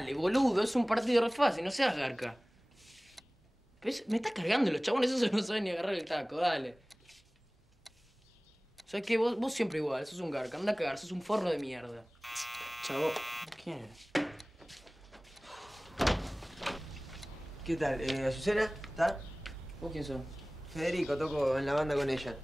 Dale, boludo, es un partido re fácil, no seas garca. ¿Ves? Me estás cargando los chabones, esos no saben ni agarrar el taco, dale. ¿Sabes qué? Vos, vos siempre igual, sos un garca, anda a cagar, sos un forro de mierda. Chavo, ¿quién es? ¿Qué tal? Eh, ¿Azucena? ¿Está? ¿Vos quién sos? Federico, toco en la banda con ella.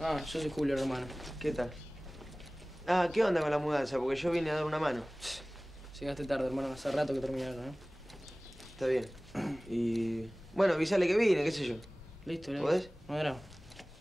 Ah, yo soy Julio, hermano. ¿Qué tal? Ah, ¿qué onda con la mudanza? Porque yo vine a dar una mano. Llegaste tarde, hermano, hace rato que terminaron, ¿eh? Está bien. Y... Bueno, avisale que vine, qué sé yo. Listo, ¿Podés? ¿Podés? No era.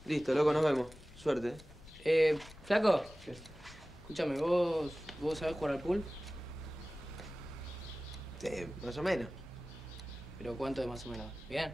Listo, loco, nos vemos. Suerte. Eh, flaco. Escúchame, ¿vos, ¿vos sabés jugar al pool? Sí, más o menos. ¿Pero cuánto de más o menos? ¿Bien?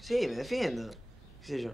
Sí, me defiendo. ¿Qué sé yo?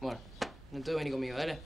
Bueno, entonces vení conmigo, dale.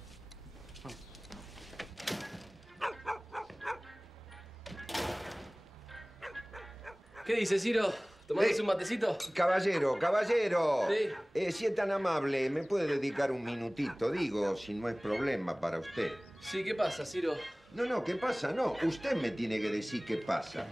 ¿Qué dices, Ciro? ¿Tomándose Eh. un matecito? Caballero, caballero. Sí. Eh, si es tan amable, ¿me puede dedicar un minutito? Digo, si no es problema para usted. Sí, ¿qué pasa, Ciro? No, no, ¿qué pasa? No, usted me tiene que decir qué pasa.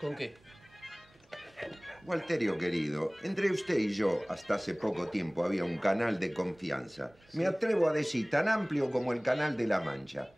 ¿Con qué? Walterio, querido, entre usted y yo, hasta hace poco tiempo había un canal de confianza. Me atrevo a decir, tan amplio como el canal de la Mancha.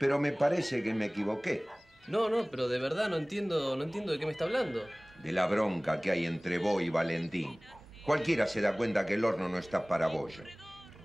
Pero me parece que me equivoqué. No, no, pero de verdad no entiendo, no entiendo de qué me está hablando. De la bronca que hay entre vos y Valentín. Cualquiera se da cuenta que el horno no está para bollo.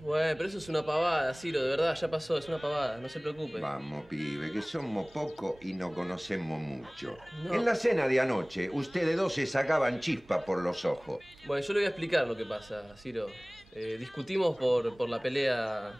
Bueno, pero eso es una pavada, Ciro, de verdad, ya pasó, es una pavada, no se preocupe. Vamos, pibe, que somos pocos y no conocemos mucho. No. En la cena de anoche, ustedes dos se sacaban chispa por los ojos. Bueno, yo le voy a explicar lo que pasa, Ciro. Eh, discutimos por, por la pelea.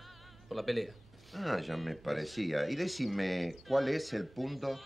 por la pelea. Ah, ya me parecía. Y decime, ¿cuál es el punto?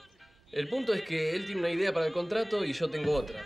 El punto es que él tiene una idea para el contrato y yo tengo otra.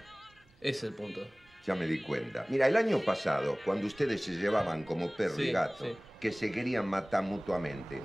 Ese es el punto. Ya me di cuenta. Mira, el año pasado, cuando ustedes se llevaban como perro Sí, y gato, sí. que se querían matar mutuamente,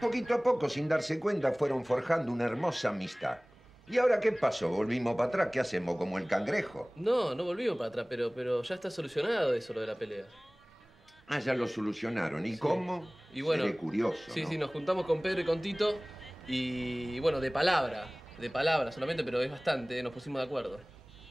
poquito a poco, sin darse cuenta, fueron forjando una hermosa amistad. ¿Y ahora qué pasó? ¿Volvimos para atrás? ¿Qué hacemos como el cangrejo? No, no volvimos para atrás, pero, pero ya está solucionado eso, lo de la pelea. Ah, ya lo solucionaron. ¿Y cómo? Y bueno, Seré curioso, Sí, ¿no? sí, nos juntamos con Pedro y con Tito y bueno, de palabra, de palabra solamente, pero es bastante, nos pusimos de acuerdo.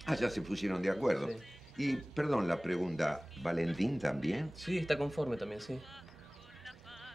Ah, ya se pusieron de acuerdo. Sí. Y, perdón la pregunta, ¿Valentín también? Sí, está conforme también, sí.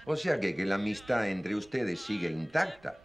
O sea que, que la amistad entre ustedes sigue intacta.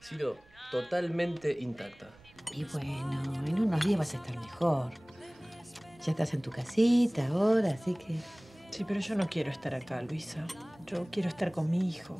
Ciro, totalmente intacta. Y bueno, en unos días vas a estar mejor. Ya estás en tu casita ahora, así que... Sí, pero yo no quiero estar acá, Luisa. Yo quiero estar con mi hijo.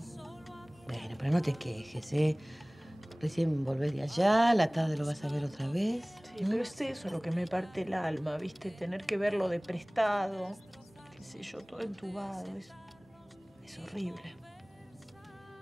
Bueno, pero no te quejes, ¿eh? Recién volvés de allá, la tarde lo vas a ver otra vez. Sí, pero es eso lo que me parte el alma, ¿viste? Tener que verlo de prestado, qué sé yo, todo entubado. Es, es horrible.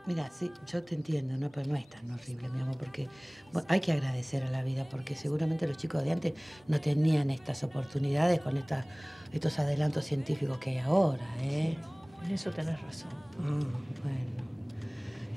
Mira, sí, yo te entiendo, ¿no? Pero no es tan horrible, mi amor, porque bueno, hay que agradecer a la vida, porque seguramente los chicos de antes no tenían estas oportunidades con estas, estos adelantos científicos que hay ahora, ¿eh? En eso tenés razón. Mm, bueno.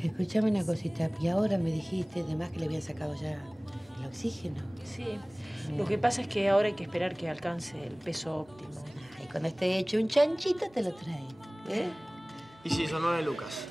Escúchame una cosita, y ahora me dijiste además que le habían sacado ya el oxígeno. Sí. Lo que pasa es que ahora hay que esperar que alcance el peso óptimo. Y cuando esté hecho un chanchito te lo traen, ¿eh? Y sí, son nueve lucas.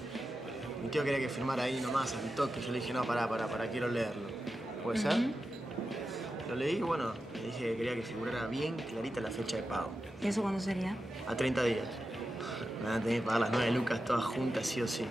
Mi tío quería que firmara ahí nomás, al toque. Yo le dije, no, pará, pará, pará, quiero leerlo. ¿Puede ser? Lo leí y bueno, le dije que quería que figurara bien clarita la fecha de pago. ¿Y eso cuándo sería? A 30 días. Me van a tener que pagar las nueve lucas todas juntas, sí o sí.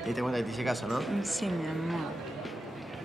¿Te diste cuenta que te hice caso, no? Sí, mi amor.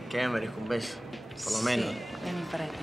Que me merezco un beso, por lo menos. Sí, vení para acá.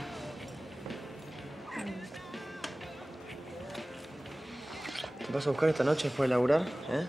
¿Te vas a buscar esta noche después de laburar? ¿Eh?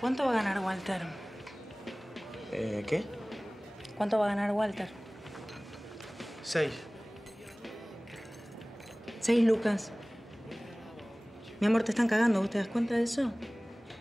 ¿Cuánto va a ganar Walter? ¿Eh ¿Qué? ¿Cuánto va a ganar Walter? Seis. Seis lucas. Mi amor, te están cagando, ¿vos te das cuenta de eso?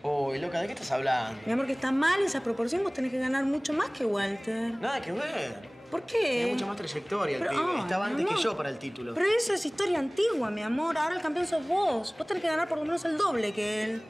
Uy, loca, ¿de qué estás hablando? Mi amor, que está mal esa proporción, vos tenés que ganar mucho más que Walter. Nada que ver. ¿Por qué? Tiene mucha más trayectoria el Pero, pibe. ay, Estaba antes que yo para el título. Pero eso es historia antigua, mi amor. Ahora el campeón sos vos. Vos tenés que ganar por lo menos el doble que él.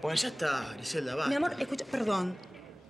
Pues ya está, Griselda, va. Mi amor, escucha, perdón.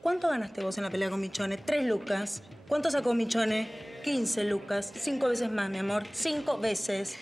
¿Cuánto ganaste vos en la pelea con Michone? Tres lucas. ¿Cuánto sacó Michone? 15 lucas. Cinco veces más, mi amor. Cinco veces.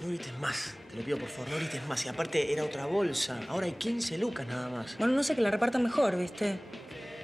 No grites más, te lo pido por favor, no grites más. Y aparte era otra bolsa, ahora hay 15 lucas nada más. Bueno, no sé que la repartan mejor, ¿viste?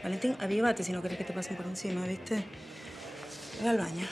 Valentín, avívate si no querés que te pasen por encima, ¿viste? Ve al baño.